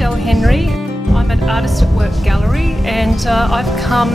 Michelle Henry. I'm an artist at work gallery and uh, I've come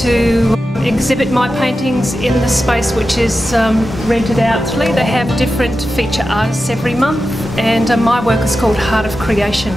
to exhibit my paintings in the space which is um, rented out. They have different feature artists every month and uh, my work is called Heart of Creation.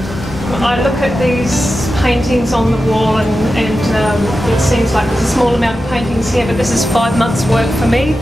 I look at these paintings on the wall and, and um, it seems like there's a small amount of paintings here but this is five months work for me.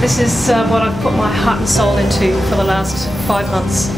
This is uh, what I've put my heart and soul into for the last five months.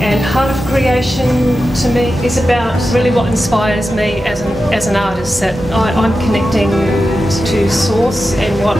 And Heart of Creation to me is about really what inspires me as an, as an artist, that I, I'm connecting to source and what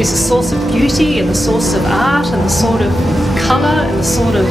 is the source of beauty and the source of art and the sort of colour and the sort of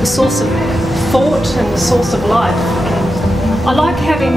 the source of thought and the source of life. And I like having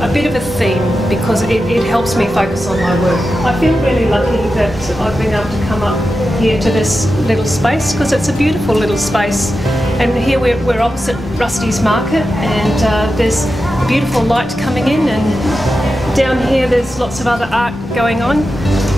a bit of a theme because it, it, helps me focus on my work. I feel really lucky that I've been able to come up here to this little space because it's a beautiful little space and here we're, we're opposite Rusty's Market and uh, there's beautiful light coming in and down here there's lots of other art going on.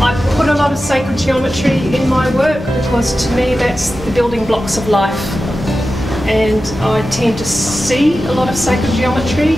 I put a lot of sacred geometry in my work because to me that's the building blocks of life and I tend to see a lot of sacred geometry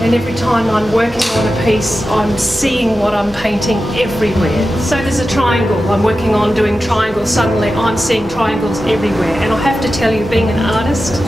and every time I'm working on a piece I'm seeing what I'm painting everywhere. So there's a triangle, I'm working on doing triangles, suddenly I'm seeing triangles everywhere and I have to tell you being an artist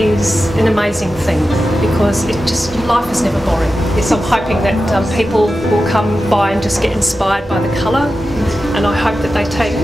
is an amazing thing because it just life is never boring. Yes, I'm hoping that um, people will come by and just get inspired by the colour and I hope that they take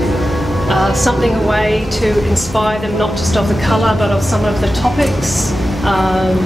uh, something away to inspire them not just of the colour but of some of the topics. Um,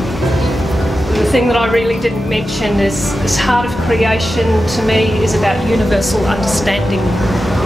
the thing that I really didn't mention is this heart of creation to me is about universal understanding.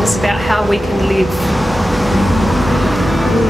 It's about how we can live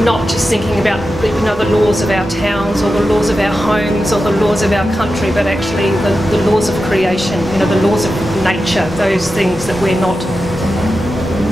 not just thinking about the, you know the laws of our towns or the laws of our homes or the laws of our country, but actually the, the laws of creation, you know, the laws of nature, those things that we're not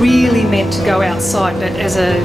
really meant to go outside, but as a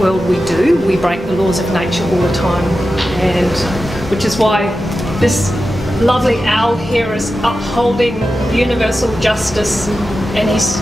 world we do, we break the laws of nature all the time. And which is why this lovely owl here is upholding universal justice and he's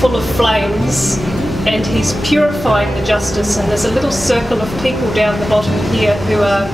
full of flames and he's purifying the justice and there's a little circle of people down the bottom here who are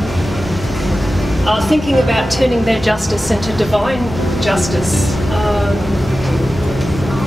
are thinking about turning their justice into divine justice. Um,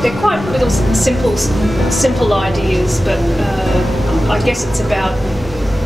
they're quite little simple simple ideas, but uh, I guess it's about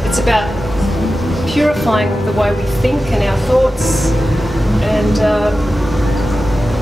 it's about purifying the way we think and our thoughts and uh,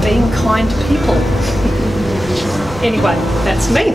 being kind to people. anyway, that's me.